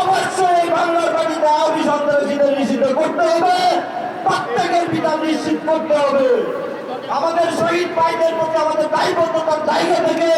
অবশ্যই বাংলার মাটিতে আওয়ামী সন্ত্রাসীদের নিষিদ্ধ করতে হবে। প্রত্যেকের পিতা নিশ্চিত করতে হবে। আমাদের শহীদ ভাইদের প্রতি আমাদের দায়বদ্ধতার জায়গা থেকে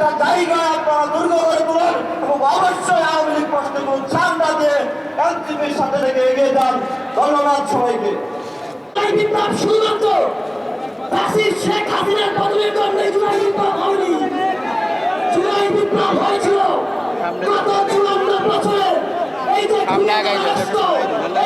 প্রত্যেকটা জায়গায় আপনারা দুর্গ করে তুলুন এবং অবশ্যই আওয়ামী লীগ প্রশ্নে কোনো ছাড় না দিয়ে এনসিপির সাথে থেকে এগিয়ে যান। ধন্যবাদ সবাইকে। বিপ্লব শুধুমাত্র ফাঁসির শেখ হাসিনার পদবীর কারণে জুলাই বিপ্লব হয়নি। জুলাই বিপ্লব হয়েছিল গত চুয়ান্ন বছরে। এই যে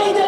এই যে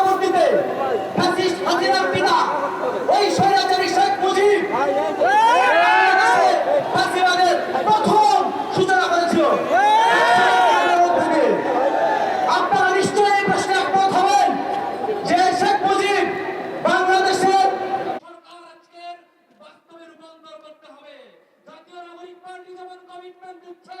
কমিটমেন্ট দিচ্ছে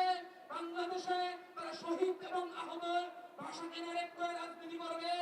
বাংলাদেশে তারা শহীদ এবং আহত ভাষা কেনার একটু রাজনীতি করবে।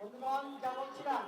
বন্ধুগণ যা বলছিলাম